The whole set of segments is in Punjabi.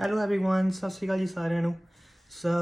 Hello everyone, ਸਤਿ ਸ਼੍ਰੀ ਅਕਾਲ ਜੀ ਸਾਰਿਆਂ ਨੂੰ So,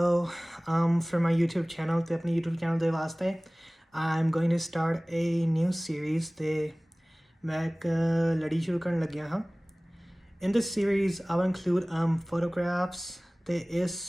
um, for my YouTube channel ਤੇ ਆਪਣੇ YouTube channel ਦੇ ਵਾਸਤੇ I'm going to start a new series ਤੇ ਮੈਂ ਇੱਕ ਲੜੀ ਸ਼ੁਰੂ ਕਰਨ ਲੱਗਿਆ ਹਾਂ In this series, I'll include um, photographs ਤੇ ਇਸ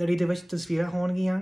ਲੜੀ ਦੇ ਵਿੱਚ ਤਸਵੀਰਾਂ ਹੋਣਗੀਆਂ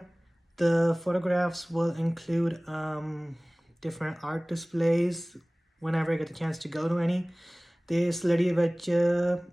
The photographs will include um, different art displays whenever I get the chance to go to any. ਤੇ ਇਸ ਲੜੀ ਵਿੱਚ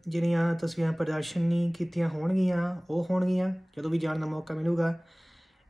ਜਿਹੜੀਆਂ ਤਸਵੀਰਾਂ ਪ੍ਰਦਰਸ਼ਨੀ ਕੀਤੀਆਂ ਹੋਣਗੀਆਂ ਉਹ ਹੋਣਗੀਆਂ ਜਦੋਂ ਵੀ ਜਾਣ ਦਾ ਮੌਕਾ ਮਿਲੂਗਾ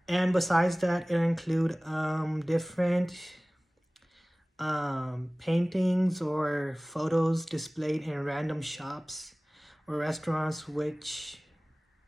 and besides that it include um, different um, paintings or photos displayed in random shops or restaurants which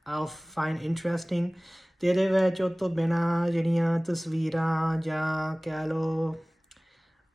I'll find interesting ਤੇ ਇਹਦੇ ਵਿੱਚ ਉਹ ਤੋਂ ਬਿਨਾ ਜਿਹੜੀਆਂ ਤਸਵੀਰਾਂ ਜਾਂ ਕਹਿ ਲਓ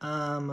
um,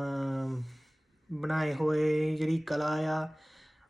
ਬਣਾਏ ਹੋਏ ਜਿਹੜੀ ਕਲਾ ਆ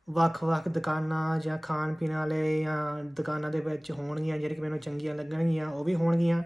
ਵੱਖ-ਵੱਖ ਦੁਕਾਨਾਂ ਜਾਂ ਖਾਣ ਪੀਣ ਵਾਲੇ ਜਾਂ ਦੁਕਾਨਾਂ ਦੇ ਵਿੱਚ ਹੋਣਗੀਆਂ ਜਿਹੜੀਆਂ ਕਿ ਮੈਨੂੰ ਚੰਗੀਆਂ ਲੱਗਣਗੀਆਂ ਉਹ ਵੀ ਹੋਣਗੀਆਂ।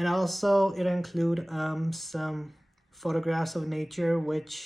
And also it include um, some photographs of nature which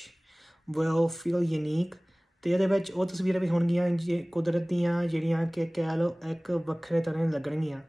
will feel unique. ਤੇ ਇਹਦੇ ਵਿੱਚ ਉਹ ਤਸਵੀਰਾਂ ਵੀ ਹੋਣਗੀਆਂ ਜੇ ਕੁਦਰਤ ਦੀਆਂ ਜਿਹੜੀਆਂ ਕਿ ਕਹਿ ਲਓ ਇੱਕ ਵੱਖਰੇ ਤਰ੍ਹਾਂ ਲੱਗਣਗੀਆਂ।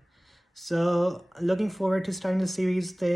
So looking forward to starting the series ਤੇ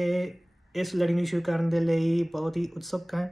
ਇਸ ਲੜੀ ਨੂੰ ਸ਼ੁਰੂ ਕਰਨ ਦੇ ਲਈ ਬਹੁਤ ਹੀ ਉਤਸੁਕ ਹਾਂ।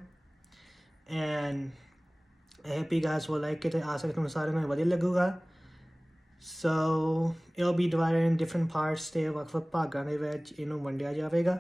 And I hope you guys will like it ਤੇ ਆਸ ਰੱਖਦਾ ਹਾਂ ਸਾਰਿਆਂ ਨੂੰ ਵਧੀਆ ਲੱਗੂਗਾ so it'll be divided in different parts ਤੇ ਵੱਖ-ਵੱਖ ਭਾਗਾਂ ਦੇ ਵਿੱਚ ਇਹਨੂੰ ਵੰਡਿਆ ਜਾਵੇਗਾ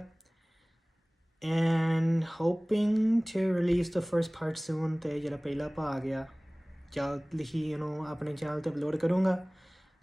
and hoping to release the first part soon ਤੇ ਜਿਹੜਾ ਪਹਿਲਾ ਭਾਗ ਆ ਜਲਦ ਹੀ ਇਹਨੂੰ ਆਪਣੇ ਚੈਨਲ ਤੇ ਅਪਲੋਡ ਕਰੂੰਗਾ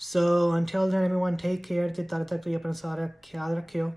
so until then everyone take care ਤੇ ਤਦ ਤੱਕ ਤੁਸੀਂ ਆਪਣਾ ਸਾਰਾ ਖਿਆਲ ਰੱਖਿਓ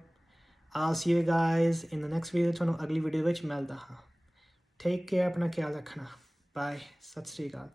I'll see you guys in the next video ਤੁਹਾਨੂੰ ਅਗਲੀ ਵੀਡੀਓ ਵਿੱਚ ਮਿਲਦਾ ਹਾਂ ਟੇਕ ਕੇਅਰ ਆਪਣਾ ਖਿਆਲ ਰੱਖਣਾ। ਬਾਏ ਸਤਿ ਸ੍ਰੀ ਅਕਾਲ।